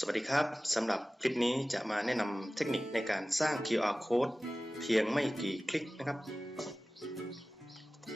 สวัสดีครับ สำหรับคลิปนี้จะมาแนะนำเทคนิคในการสร้าง QR code เพียงไม่กี่คลิกนะครับ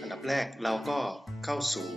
อันดับแรกเราก็เข้าสู่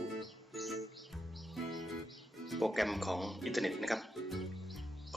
โปรแกรมของอินเทอร์เน็ตนะครับ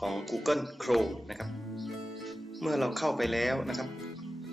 ของ Google Chrome นะครับ เมื่อเราเข้าไปแล้วนะครับ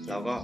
เราก็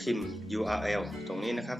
พิมพ์ URL ตรงนี้นะครับ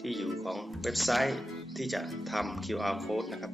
ที่อยู่ของเว็บไซต์ที่จะทำ QR code นะครับ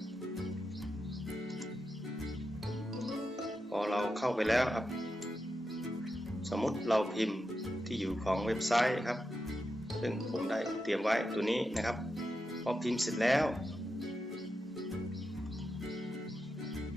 อเราเข้าไปแล้วครับ สมมติเราพิมพ์ที่อยู่ของเว็บไซต์ครับ ซึ่งผมได้เตรียมไว้ตัวนี้นะครับพอพิมพ์เสร็จแล้ว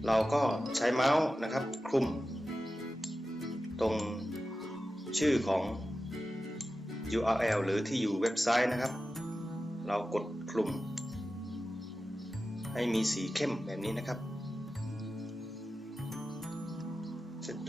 เราก็ใช้เมาส์นะครับ คลุม ตรงชื่อของ URL หรือที่อยู่เว็บไซต์นะครับ เรากดคลุม ให้มีสีเข้มแบบนี้นะครับ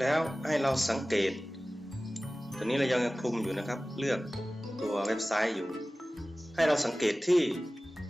แล้วให้เราสังเกต ตัวนี้เรายังคลุมอยู่นะครับ เลือกตัวเว็บไซต์อยู่ ให้เราสังเกตที่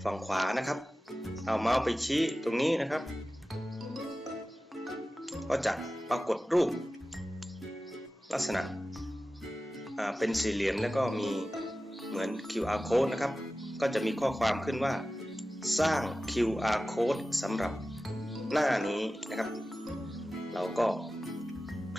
ฝั่งขวานะครับ เอาเมาส์ไปชี้ตรงนี้นะครับ ก็จะปรากฏรูป ลักษณะเป็นสี่เหลี่ยมแล้วก็มีเหมือน QR code นะครับ ก็จะมีข้อความขึ้นว่า สร้าง QR code สำหรับหน้านี้นะครับ เราก็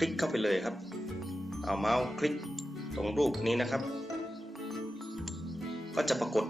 ลิกเข้าไปเลยครับ เอาเมาส์คลิกตรงรูปนี้นะครับ ก็จะปรากฏ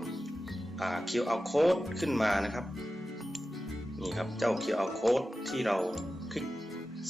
QR code ขึ้นมานะครับนี่ครับเจ้า QR code ที่เราคลิก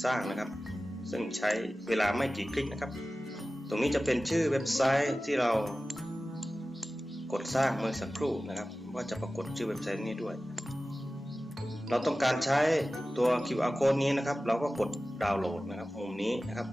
สร้างนะครับ ซึ่งใช้เวลาไม่กี่คลิกนะครับ ตรงนี้จะเป็นชื่อเว็บไซต์ที่เรากดสร้างเมื่อสักครู่นะครับ ว่าจะปรากฏชื่อเว็บไซต์นี้ด้วย เราต้องการใช้ตัว QR code นี้นะครับ เราก็กดดาวน์โหลดนะครับมุมนี้นะครับ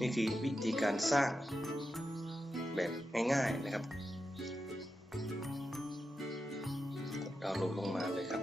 นี่คือวิธีการสร้างแบบง่ายๆนะครับกดดาวน์โหลดลงมาเลยครับ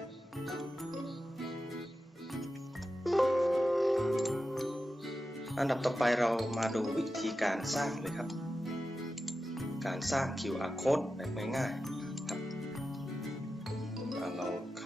อันดับต่อไปเรามาดูวิธีการสร้างเลยครับ การสร้าง QR code แบบง่ายๆ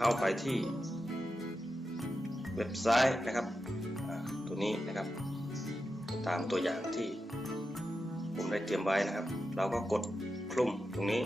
เข้าไปที่เว็บไซต์นะครับตัวนี้นะครับ ตามตัวอย่างที่ผมได้เตรียมไว้นะครับ เราก็กดคลุมตรงนี้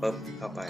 ปึ๊บเข้าไป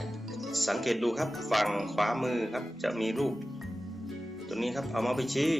สังเกตดูครับฝั่งขวามือครับจะมีรูป ตัวนี้ครับเอามาไปชี้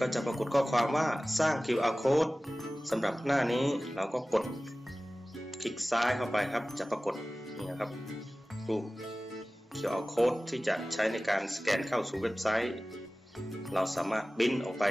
ก็จะปรากฏข้อความว่าสร้าง QR code สำหรับหน้านี้เราก็กดคลิกซ้ายเข้าไปครับ จะปรากฏนี่นะครับรูป QR code ที่จะใช้ในการสแกนเข้าสู่เว็บไซต์ เราสามารถบินออกไป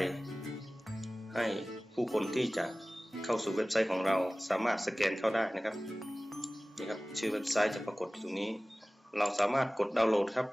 ให้ผู้คนที่จะเข้าสู่เว็บไซต์ของเราสามารถสแกนเข้าได้นะครับนี่ครับชื่อเว็บไซต์จะปรากฏอยู่ตรงนี้ เราสามารถกดดาวน์โหลดครับ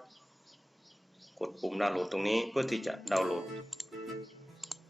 กดปุ่มดาวน์โหลดตรงนี้เพื่อที่จะดาวน์โหลด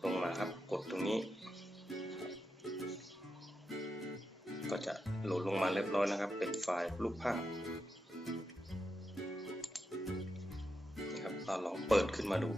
ลงมาครับกดตรงนี้ ก็จะโหลดลงมาเรียบร้อยนะครับ เป็นไฟล์รูปภาพ เราลองเปิดขึ้นมาดู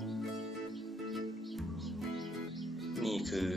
นี่คือ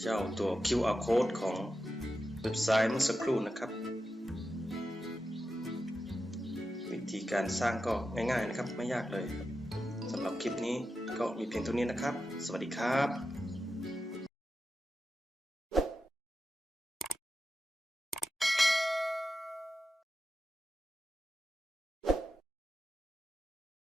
เจ้าตัว QR code ของเว็บไซต์เมื่อสักครู่นะครับ วิธีการสร้างก็ง่ายๆนะครับ ไม่ยากเลยสำหรับคลิปนี้ก็มีเพียงเท่านี้นะครับ สวัสดีครับ